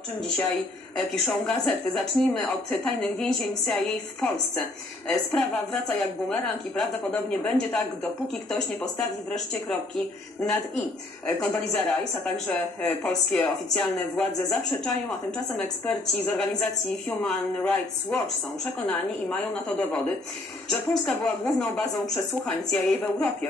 O czym dzisiaj e, piszą gazety? Zacznijmy od tajnych więzień CIA w Polsce. E, Sprawa wraca jak bumerang i prawdopodobnie będzie tak, dopóki ktoś nie postawi wreszcie kropki nad i. E, Condoleezza Rice, a także polskie oficjalne władze zaprzeczają, a tymczasem eksperci z organizacji Human Rights Watch są przekonani i mają na to dowody, że Polska była główną bazą przesłuchań CIA w Europie.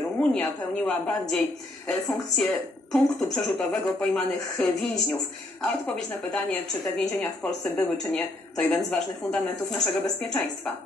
Rumunia pełniła bardziej funkcję punktu przerzutowego pojmanych więźniów. A odpowiedź na pytanie, czy te więzienia w Polsce były, czy nie, to jeden z ważnych fundamentów naszego bezpieczeństwa.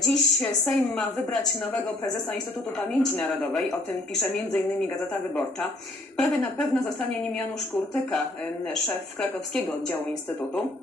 Dziś Sejm ma wybrać nowego prezesa Instytutu Pamięci Narodowej. O tym pisze m.in. Gazeta Wyborcza. Prawie na pewno zostanie nim Janusz Kurtyka, szef krakowskiego oddziału Instytutu.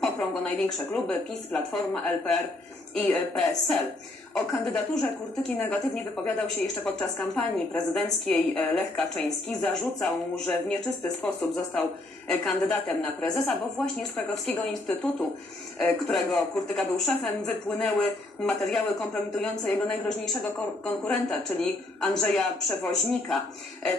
Poprą go największe kluby PiS, Platforma, LPR i e, PSL. O kandydaturze Kurtyki negatywnie wypowiadał się jeszcze podczas kampanii prezydenckiej Lech Kaczyński. Zarzucał mu, że w nieczysty sposób został e, kandydatem na prezesa, bo właśnie z Krakowskiego Instytutu, e, którego Kurtyka był szefem, wypłynęły materiały kompromitujące jego najgroźniejszego ko- konkurenta, czyli Andrzeja Przewoźnika. E,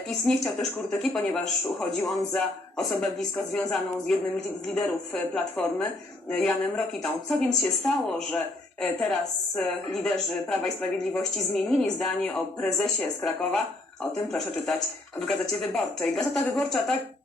PiS nie chciał też Kurtyki, ponieważ uchodził on za osobę blisko związaną z jednym z liderów e, Platformy, e, Janem Rokitą. Co więc się stało, że e, teraz liderzy Prawa i Sprawiedliwości zmienili zdanie o prezesie z Krakowa? O tym proszę czytać w Gazecie Wyborczej. Gazeta Wyborcza tak